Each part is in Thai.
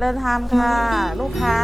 เดินทางค่ะ ลูกค้า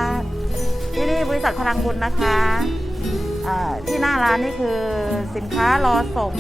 ที่นี่บริษัทพลังบุญนะคะอ่าที่หน้าร้านนี่คือสินค้ารอส่ง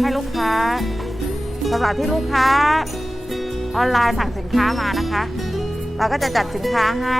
ให้ลูกค้าสำหรับที่ลูกค้าออนไลน์สั่งสินค้ามานะคะ เราก็จะจัดสินค้าให้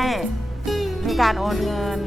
มีการโอนเงิน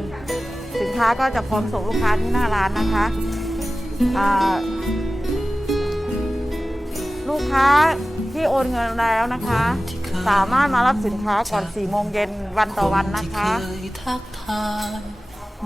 สินค้าก็จะพร้อมส่งลูกค้าที่หน้าร้านนะคะลูกค้าที่โอนเงินแล้วนะคะ สามารถมารับสินค้าก่อน4โมงเย็นวันต่อวันนะคะที่เคยทักทาย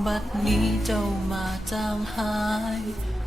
บัดนี้เจ้ามาจางหาย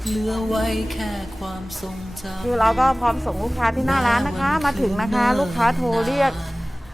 เหลือไว้แค่ความทรงจำคือเราก็พร้อมส่งลูกค้าที่หน้าร้านนะคะ มาถึงนะคะ ลูกค้าโทรเรียก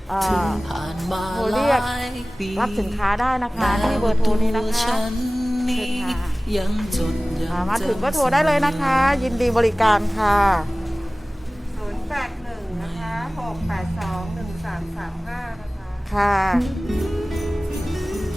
เอ่อถึงผ่านมาโทรหเรียกลายปีรับสินค้าได้นะคะที่เบอร์โทรนี้นะคะฉันนี้เชิญค่ะยังจดยังอ่ามาถึงก็โทรได้เลยนะคะ ยินดีบริการค่ะ081 นะคะ682 1335นะคะ ค่ะ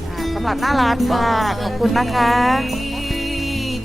อ่าสำหรับหน้าร้านค่ะ ขอบคุณนะคะ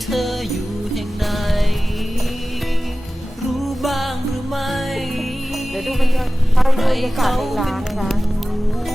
เธออยู่แห่งไหนรู้บ้างหรือไม่ เดี๋ยวดูบรรยากาศบรรยากาศในร้านนะคะ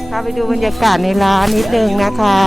พาไปดูบรรยากาศในร้านนิดนึงนะคะ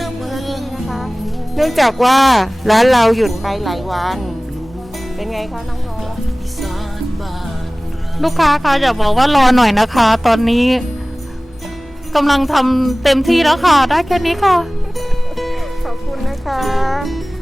น้ำเมืองเนื่องจากว่าร้านเราหยุดไปหลายวัน เป็นไงคะน้องอี ลูกค้าคะอย่าบอกว่ารอหน่อยนะคะ ตอนนี้กำลังทำเต็มที่แล้วค่ะ ได้แค่นี้ค่ะ ขอบคุณนะคะ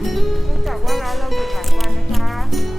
เนื่องจากว่าร้านเราหยุดหลายวันนะคะ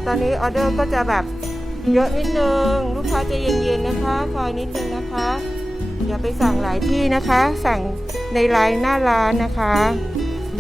ตอนนี้ออเดอร์ก็จะแบบเยอะนิดนึง ลูกค้าจะเย็นๆนะคะคอยนิดนึงนะคะ อย่าไปสั่งหลายที่นะคะ สั่งในไลน์หน้าร้านนะคะ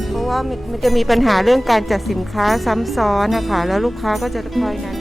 เพราะว่ามันจะมีปัญหาเรื่องการจัดสินค้าซ้ำซ้อนนะคะ แล้วลูกค้าก็จะคอยนานขึ้น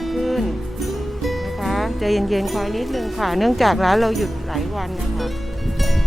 ใจะเย็นๆคอยนิดนึงค่ะ เนื่องจากร้านเราหยุดหลายวันนะคะ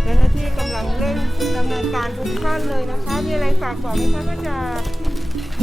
เจ้าหน้าที่กำลังเร่งดำเนินการทุกขั้นเลยนะคะ มีอะไรฝากบอกไหมคะป้าจ๋า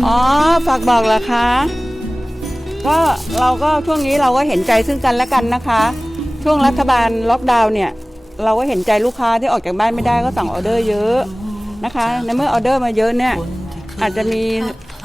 อ๋อ ฝากบอกเหรอคะ ก็เราก็ช่วงนี้เราก็เห็นใจซึ่งกันและกันนะคะ ช่วงรัฐบาลล็อกดาวน์เนี่ย เราก็เห็นใจลูกค้าที่ออกจากบ้านไม่ได้ก็สั่งออเดอร์เยอะนะคะ ในเมื่อออเดอร์มาเยอะเนี่ยอาจจะมี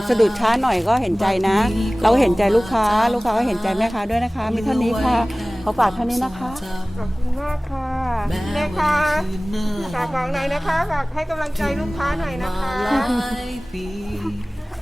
สะดุดช้าหน่อยก็เห็นใจนะ เราก็เห็นใจลูกค้า ลูกค้าก็เห็นใจแม่ค้าด้วยนะคะ มีเท่านี้ค่ะขอฝากเท่านี้นะคะขอบคุณมากค่ะแม่ค่ะฝากบอกหน่อยนะคะฝากให้กำลังใจลูกค้าหน่อยนะคะ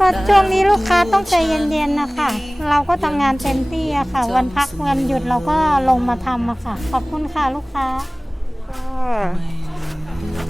ก็ช่วงนี้ลูกค้าต้องใจเย็นๆนะคะ เราก็ทำงานเต็มที่อะค่ะ วันพักวันหยุดเราก็ลงมาทำอะค่ะ ขอบคุณค่ะลูกค้า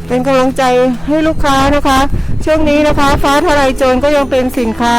เป็นกำลังใจให้ลูกค้านะคะ ช่วงนี้นะคะ ฟ้าทลายโจรก็ยังเป็นสินค้า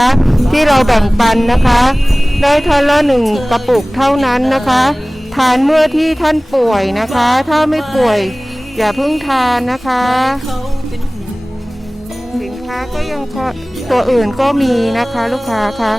ที่เราแบ่งปันนะคะ ได้ท่านละหนึ่งกระปุกเท่านั้นนะคะ ทานเมื่อที่ท่านป่วยนะคะ ถ้าไม่ป่วย อย่าเพิ่งทานนะคะ สินค้าก็ยังพอตัวอื่นก็มีนะคะลูกค้าคะ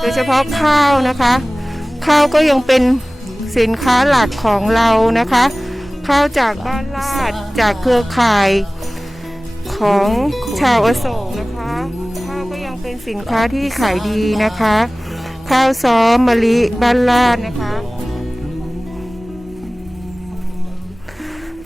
โดยเฉพาะข้าวนะคะ ข้าวก็ยังเป็นสินค้าหลักของเรานะคะ ข้าวจากบ้านลาดจากเครือข่าย ของชาวอโศกนะคะข้าวก็ยังเป็นสินค้าที่ขายดีนะคะ ข้าวซ้อมมะลิบ้านลาดนะคะ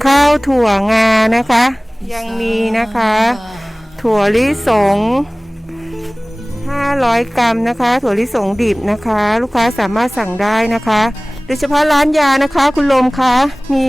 ข้าวถั่วงานะคะ ยังมีนะคะ ถั่วลิสง500 กรัมนะคะ ถั่วลิสงดิบนะคะ ลูกค้าสามารถสั่งได้นะคะ โดยเฉพาะร้านยานะคะ คุณลมคะมี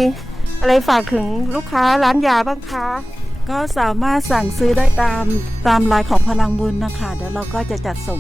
อะไรฝากถึงลูกค้าร้านยาบ้างคะ ก็สามารถสั่งซื้อได้ตามตามไลน์ของพลังบุญนะคะ เดี๋ยวเราก็จะจัดส่ง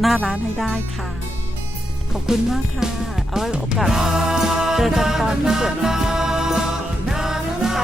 หน้าร้านให้ได้ค่ะ ขอบคุณมากค่ะ เอาไว้โอกาสเจอกันตอนที่เปิดร้า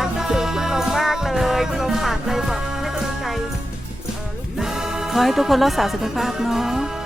รสื่อคุณลมมากเลยคุณลมฝากเลยบอกให้กำลังใจขอให้ทุกคนรักษาสุขภาพเนาะ